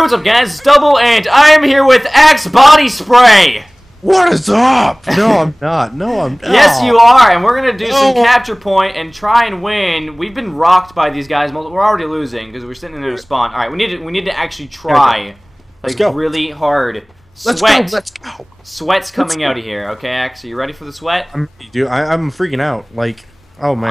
Hey, what's up, guys? It's Double, and I am here with Axe Body Spray. What is up? No, I'm not. No, I'm not. Yes, you are, and we're gonna do some capture point and try and win. We've been rocked by these guys. We're already losing because we're sitting in their spawn. All right, we need to we need to actually try, Let's like go. really hard. Let's Sweat, go. Let's go. sweat's coming out of here. Okay, Axe, are you ready for the sweat? I'm, dude, I, I'm freaking out. Like, oh man,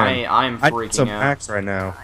I I'm I need freaking some out. axe right now.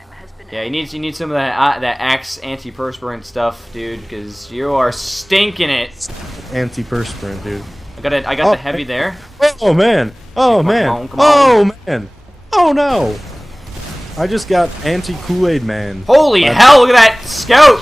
Yeah, you need you need some of that uh, that Axe antiperspirant stuff, dude, because you are stinking it. Antiperspirant, dude. I got it. I got Oh, the heavy there. Oh man. Oh man. on, oh man. Oh no. I just got anti Kool Aid Man. Holy hell! Look at that scout.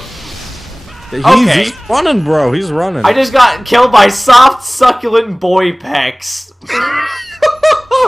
He's, okay. he's running, bro. He's running. I just got killed by soft succulent boy pecs.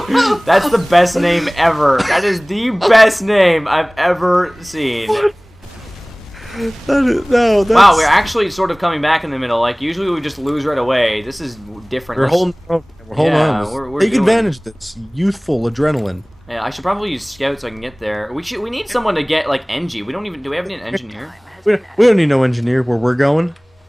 That's the best name ever. That is the best name I've ever seen. That is- no, that's, Wow, we're actually sort of coming back in the middle. Like usually we just lose right away. This is different. We're holding. on. We're holding Yeah, on. we're- we're Take doing- advantage of this youthful adrenaline. Yeah, I should probably use scout so I can get there. We should. We need someone to get like engie. We don't even. Do we have an engineer? We don't, we don't need no engineer where we're going.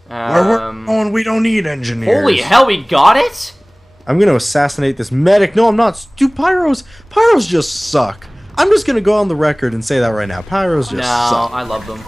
where we're Um, going, we don't need engineers. holy hell, we got it! I'm gonna assassinate this medic. No, I'm not. Dude, pyros, pyros just suck. I'm just gonna go on the record and say that right now. Pyros just No, suck. I love them.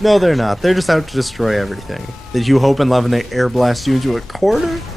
No, they're not. They're just out to destroy everything. Did you hope and love and they air blast you into a corner?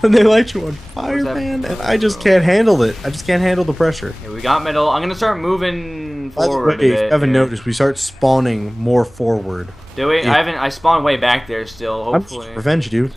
And they light you on fire, man? And I just can't handle it. I just can't handle the pressure. Okay, we got middle. I'm gonna start moving forward way, a if bit. you haven't noticed, we start spawning more forward. Do we? Yeah. I haven't. I spawned way back there still. I'm Hopefully. just revenge, dude.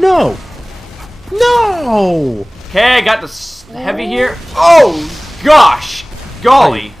No! No! Okay, I got the heavy here. Oh gosh, golly,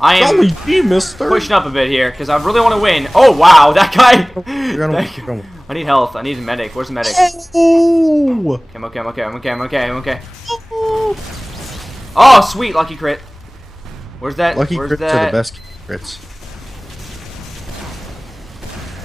I am Golly gee, mister! pushing up a bit here because I really want to win. Oh wow, that guy. That- I need health. I need a medic. Where's the medic? Oh! Okay, I'm okay. I'm okay. I'm okay. I'm okay. I'm okay. Oh sweet, lucky crit. Where's that? Lucky Where's crits that? are the best crits.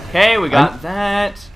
Okay, we got that.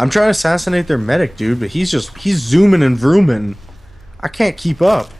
I'm trying to assassinate their medic, dude, but he's just he's zooming and vrooming. I can't keep up.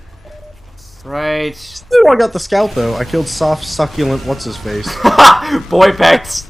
Right. Oh, I got the scout though. I killed soft succulent. What's his face? Boy pecs.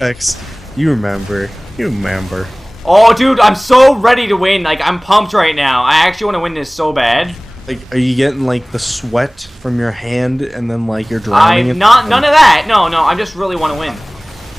X. You remember? You remember? oh, dude, I'm so ready to win. Like, I'm pumped right now. I actually want to win this so bad. Like, are you getting like the sweat from your hand, and then like you're drowning? I'm not none of that. No, no, I just really want to win.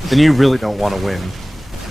Then you really don't want to win.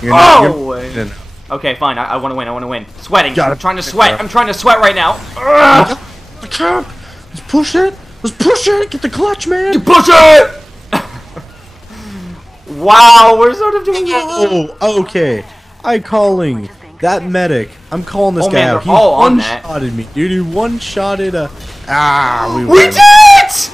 You're Oh! You're. Okay, fine. I, I want to win. I want to win. Sweating. Got I'm trying to sweat. I'm trying to sweat right now. Ugh. The cap. Let's push it. Let's push it. Get the clutch, man. You Push it! wow, we're sort of doing it. Oh, okay. I calling that medic. I'm calling this Oh, guy man, out. He one shotted me, dude. He one shotted a. Ah, we, We did it!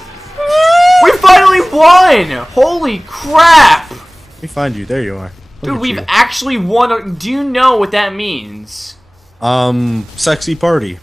We finally won! Holy crap! Let me find you. There you are. Dude, we've you. actually won. Do you know what that means? um sexy party.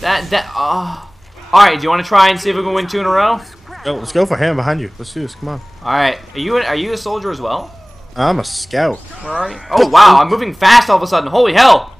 That that. Uh, all right. Do you want to try and see if we can win two in a row? Yo, let's go for him behind you. Let's do this. Come on. All right. Are you are you a soldier as well? I'm a scout. Where are you? Oh wow! I'm moving fast all of a sudden. Holy hell!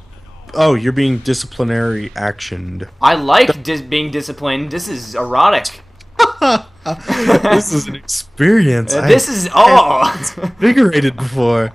Oh, you're being disciplinary actioned. I like dis- being disciplined. This is erotic. this is an experience. Uh, I this is oh invigorated before.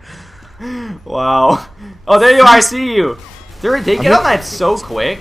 wow. Oh, there you are. I see you. They they get on that so quick.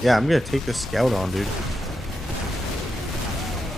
Yeah, I'm gonna take the scout on, dude.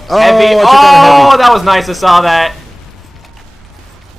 Oh, Heavy. I took out a Oh, heavy. that was nice. I saw that.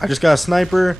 I just got a sniper,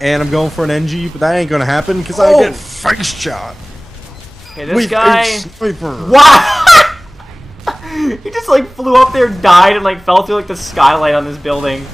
and I'm going for an engie, but that ain't gonna happen because Oh. I get face shot. Okay, this with guy. a sniper. Wow! he just like flew up there, died, and like fell through like the skylight on this building.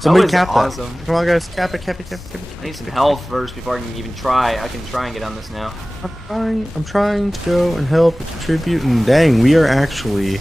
Somebody was cap awesome. that. Come on, guys, cap it, cap it, cap it, cap it. I need some health first before I can even try. I can try and get on this now. I'm trying. I'm trying to go and help and contribute. And dang, we are actually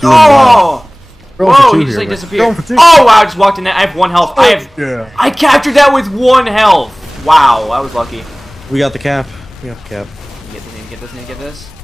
doing well. Oh! Going Whoa! He just like disappeared. Going for two. Oh wow! I just walked in there. I have one health. I have. Yeah. I captured that with one health. Wow! I was lucky. We got the cap. We got the cap. Get this. Need to get this. Need to get this.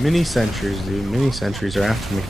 Mini sentries, dude. Mini sentries are after me.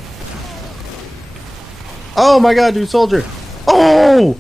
Oh my god, dude, soldier. Oh!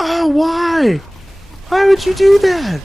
Oh, why? Why would you do that?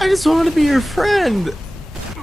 I just want to be your friend.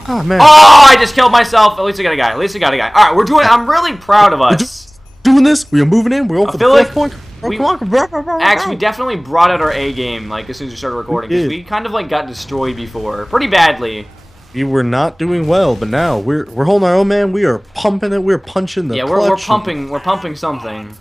Oh man. Oh! I just killed myself. At least I got a guy. At least I got a guy. All right, we're doing. I'm really proud of We're us. doing this. We are moving in. We're going for the like- point. Oh, we come on, bro, bro, bro, Axe, we definitely brought out our A game like as soon as we started recording because we kind of like got destroyed before, pretty badly. We were not doing well, but now we're we're holding our own, man. We are pumping it. We're punching the Yeah, we're, we're pumping, we're pumping something.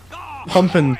pumping.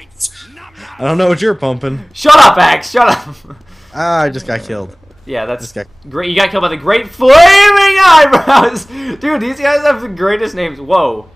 I don't know what you're pumping. Shut up, Axe. Shut up. Ah, I just got killed. yeah, that's got. great. You got killed by the Great Flaming Eyebrows, dude. These guys have the greatest names. Whoa,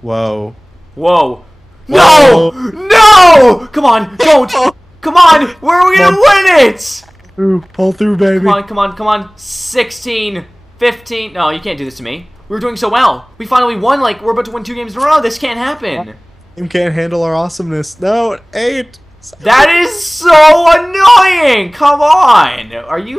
Whoa. whoa. Whoa. No! No! Come on, don't! Come on! Where are we gonna win it? Through, pull through, baby. Come on, come on, come on. 16, 15. No, you can't do this to me. We were doing so well. We finally won, like, we're about to win two games in a row. This can't happen. Team can't handle our awesomeness. No, eight. That is so annoying! Come on! Are you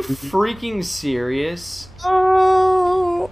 freaking serious? Oh.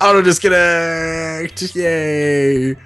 Auto disconnect. Yay.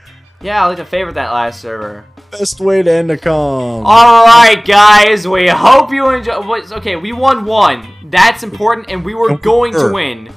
Yeah, I like to favorite that last server. Best way to end a com. Alright, guys, we hope you enjoy. What, okay, we won one. That's important, and we were going to win.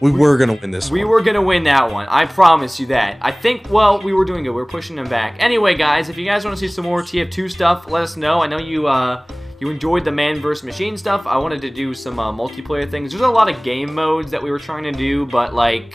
we were gonna win this We one. were gonna win that one. I promise you that. I think, well, we were doing good. We were pushing them back. Anyway, guys, if you guys want to see some more TF2 stuff, let us know. I know you, uh, you enjoyed the Mann versus Machine stuff. I wanted to do some uh, multiplayer things. There's a lot of game modes that we were trying to do, but, like,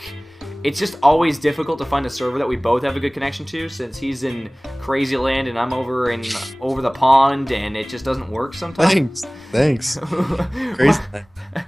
it's just always difficult to find a server that we both have a good connection to since he's in Crazy Land and I'm over in over the pond and it just doesn't work sometimes. Thanks. Thanks. Crazy.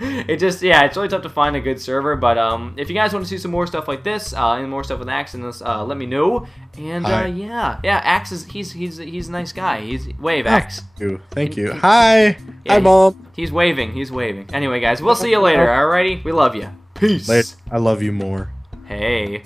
it just yeah, it's really tough to find a good server. But um, if you guys want to see some more stuff like this uh, and more stuff with Axe, and this, uh, let me know. And uh, yeah, yeah, Axe is he's he's he's a nice guy. He's wave Axe. Thank you. Thank you. Hi. Yeah, Hi, mom. He's waving. He's waving. Anyway, guys, we'll see you later. Alrighty, we love you. Peace. Later. I love you more. Hey.